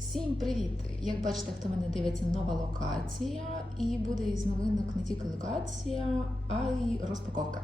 Всім привіт! Як бачите, хто мене дивиться, нова локація, і буде із новинок не тільки локація, а й розпаковка.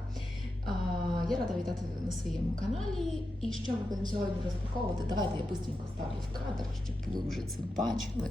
Я рада вітати на своєму каналі. І що ми будемо сьогодні розпаковувати? Давайте я швидко ставлю в кадр, щоб ви вже це бачили.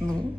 Ну,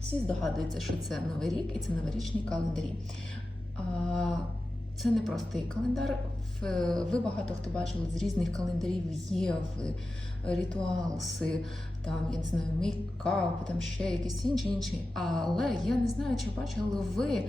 всі здогадуються, що це новий рік і це новорічні календарі. Це не простий календар. Ви багато хто бачили з різних календарів є в ритуалси, там я не знаю, мейкап, там ще якісь інші інші. Але я не знаю, чи бачили ви е,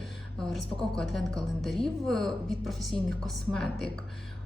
розпаковку адвент-календарів е, від професійних косметик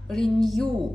Renew.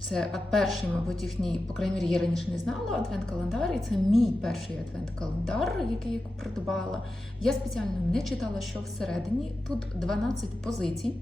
Це перший, мабуть, їхній, по крайній мірі, я раніше не знала адвент-календар, і це мій перший адвент-календар, який я придбала. Я спеціально не читала, що всередині. Тут 12 позицій.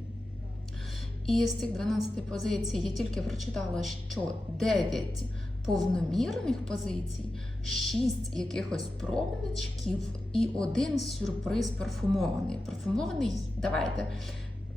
І з цих 12 позицій я тільки прочитала, що 9 повномірних позицій, 6 якихось пробничків і один сюрприз парфумований. Парфумований, давайте,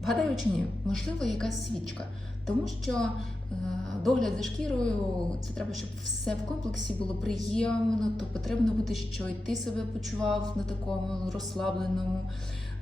вгадаю чи ні, можливо, якась свічка. Тому що е, догляд за шкірою це треба, щоб все в комплексі було приємно, то потрібно буде, що і ти себе почував на такому розслабленому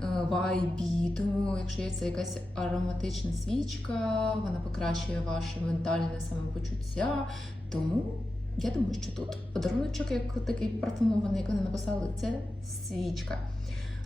е, вайбі. Тому, якщо є це якась ароматична свічка, вона покращує ваше ментальне самопочуття. Тому я думаю, що тут подаруночок, як такий парфумований, як вони написали, це свічка.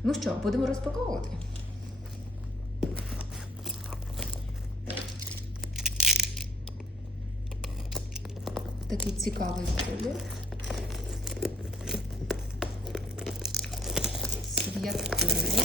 Ну що, будемо розпаковувати. Такий цікавий колір. Святковий.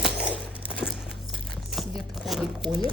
Святковий колір.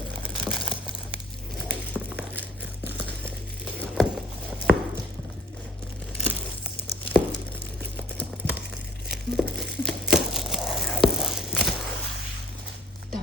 Так.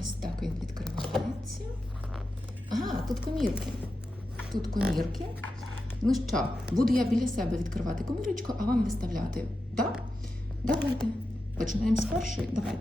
Ось так він відкривається. Ага, тут комірки. Тут комірки. Ну що, буду я біля себе відкривати комірочку, а вам виставляти. Так? Давайте. Починаємо з першої. Давайте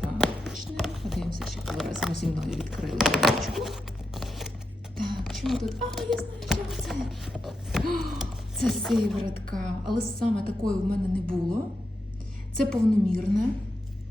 так почнемо. Подивимося, що ви разом зі мною відкрили комірочку. Так, чому тут? А, я знаю, що це. Це сиворотка, але саме такої в мене не було. Це повномірне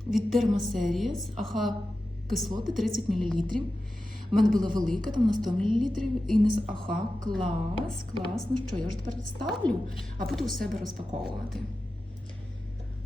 від Dermaseries, аха кислоти 30 мл. У мене була велика, там на 100 мл, і не з аха. Клас, клас. Ну що, я вже тепер ставлю, а буду у себе розпаковувати.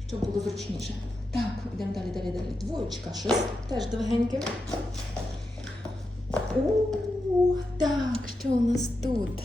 Щоб було зручніше. Так, йдемо далі, далі, далі. Двоєчка, щось теж довгеньке. О, так, що у нас тут?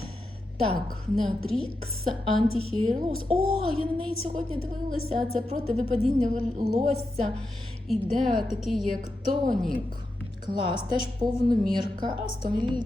Так, Neotrix Anti-Hair Loss. О, я на неї сьогодні дивилася. Це проти випадіння волосся. Іде такий як тонік. Клас, теж повномірка, а 100 мл.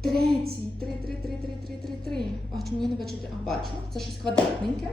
Третій. Три, три, три, три, три, три, три. А чому я не бачу? А, бачу. Це щось квадратненьке.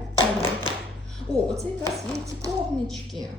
О, оце якраз є ці пробнички.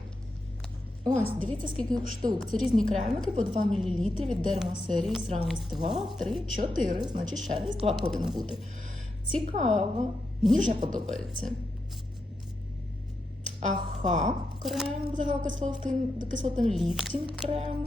Ось, дивіться, скільки штук. Це різні кремики по 2 мл від Derma Series. Раз, два, три, чотири. Значить, ще десь два повинно бути. Цікаво. Мені вже подобається. Аха, крем кислотним ліфтінг крем.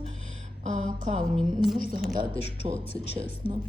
Калмін. Не можу загадати, що це чесно.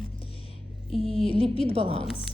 І ліпід баланс.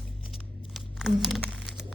Угу.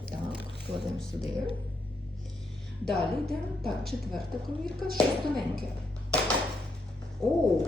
Так, кладемо сюди. Далі йдемо. Так, четверта комірка, щось тоненьке. О!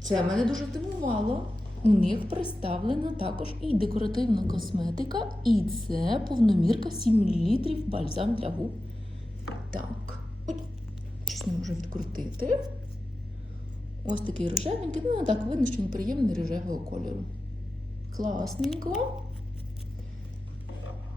Це мене дуже здивувало. У них представлена також і декоративна косметика, і це повномірка 7 мл бальзам для губ. Так, ой, щось не можу відкрутити. Ось такий рожевенький. Ну, так видно, що він приємний рожевого кольору. Класненько.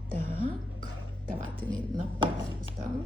Так, давайте наперед поставимо.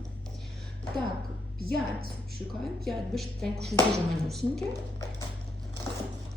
Так, 5. Шукаємо 5, бо швидко, щось дуже манюсіньке.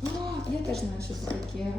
О, я теж знаю, що це таке.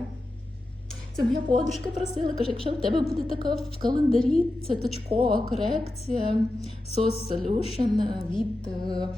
Це моя подружка просила, каже, якщо в тебе буде така в календарі, це точкова корекція SOS Solution від е,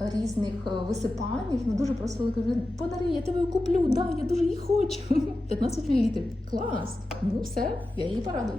різних е, висипань. Вона дуже просила, каже, подари, я тебе куплю, да, я дуже її хочу. 15 мл. Клас. Ну все, я її порадую.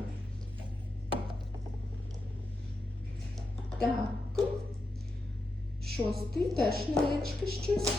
Так. Шостий теж невеличке щось.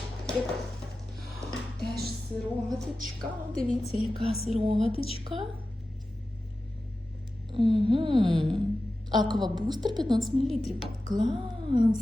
Як Сироваточка. Дивіться, яка сироваточка. Угу. Аквабустер 15 мл. Клас!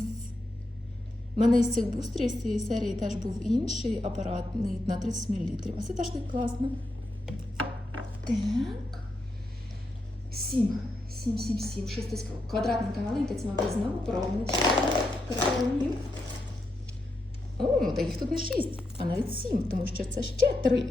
У мене із цих бустерів з цієї серії теж був інший апаратний на 30 мл. А це теж так класно. Так. Сім. Сім, сім. Щось квадратненька маленька, це мабуть знову. Красиві. О, та їх тут не 6, а навіть 7, тому що це ще 3.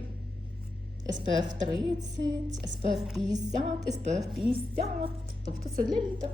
SPF 30, SPF 50, SPF 50. Тобто це для літа.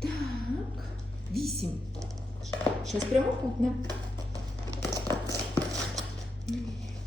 Так, 8. Щось прямокутне.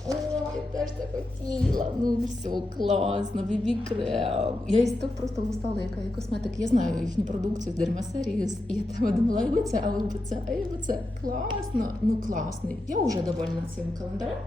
О, я теж це хотіла. Ну, все, класно, бібі крем. Я із того просто устала, яка є косметика. Я знаю їхню продукцію з Dermaseries, і я тебе думала, і це, але і це, а і це. Класно, ну класний. Я вже довольна цим календарем.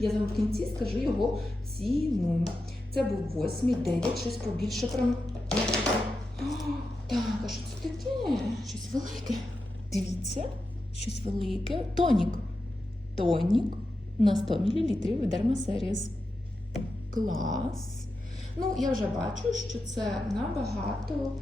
Я вам в кінці скажу його ціну. Це був 8, 9, щось побільше прям. Так, а що це таке? Щось велике. Дивіться, щось велике. Тонік. Тонік на 100 мл Dermaseries. Клас. Ну, я вже бачу, що це набагато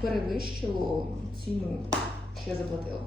перевищило ціну, що я заплатила.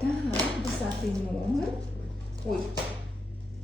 Так, 10 номер. Ой,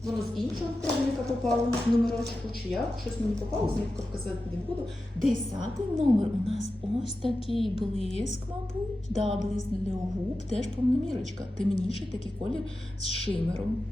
воно з іншого пробника попало в номерочку, чи як, щось мені попало, знімку показати не буду. Десятий номер у нас ось такий блиск, мабуть. Да, блиск для губ, теж повномірочка. Темніший такий колір з шимером.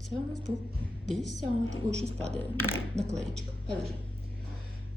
Це у нас був десятий. Ой, щось падає. Наклеєчка.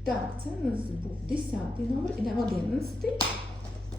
Так, це у нас був десятий номер. Ідемо одинадцятий.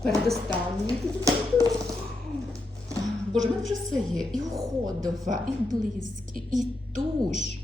Передостанній. Боже, в мене вже все є. І уходова, і блиск, і- і туш.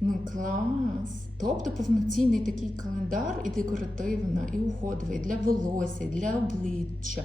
Ну, клас. Тобто повноцінний такий календар і декоративна, і уходовий для волосся, для обличчя,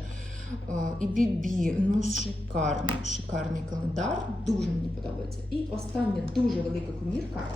е, і бібі. Ну, шикарний, шикарний календар. Дуже мені подобається. І остання дуже велика комірка.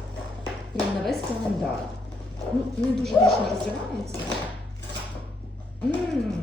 Прям на весь календар. Ну, не дуже більше розривається. М,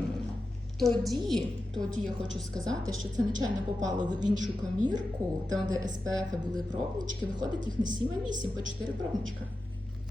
Тоді, тоді я хочу сказати, що це нечайно попало в іншу комірку, там, де СПФ були пробнички, виходить їх не 7, а 8 по 4 пробничка.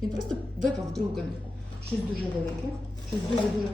Він просто випав в другу комірку. Щось дуже велике, щось дуже-дуже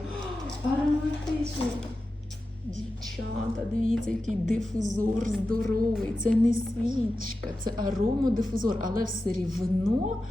ароматичне. Дівчата, дивіться, який дифузор здоровий. Це не свічка, це аромодифузор, але все рівно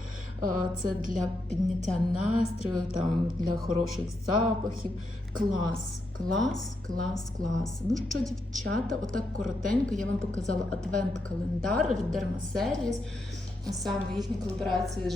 е, це для підняття настрою, там, для хороших запахів. Клас, клас, клас, клас. Ну що, дівчата, отак коротенько я вам показала адвент-календар від Dermaseries, саме їхня колаборація з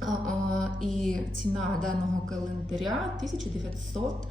а, І ціна даного календаря 1900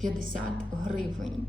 50 гривень.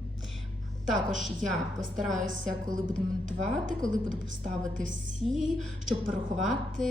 Також я постараюся, коли буду монтувати, коли буду поставити всі, щоб порахувати,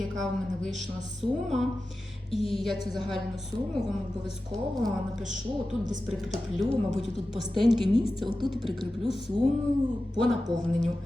яка в мене вийшла сума. І я цю загальну суму вам обов'язково напишу. Тут десь прикріплю, мабуть, тут пустеньке місце, отут і прикріплю суму по наповненню.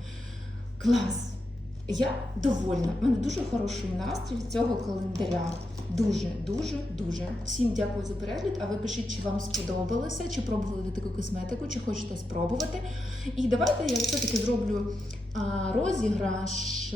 Клас! Я довольна. У мене дуже хороший настрій від цього календаря. Дуже, дуже, дуже. Всім дякую за перегляд. А ви пишіть, чи вам сподобалося, чи пробували таку косметику, чи хочете спробувати. І давайте я все-таки зроблю розіграш.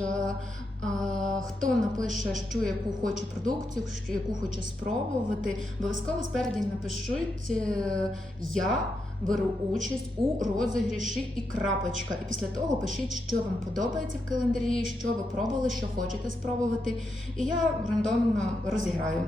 Хто напише, що яку хоче продукцію, що яку хоче спробувати. Обов'язково спереді напишіть е, я беру участь у розіграші і крапочка. І після того пишіть, що вам подобається в календарі, що ви пробували, що хочете спробувати. І я рандомно розіграю.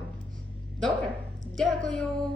Добре? Дякую!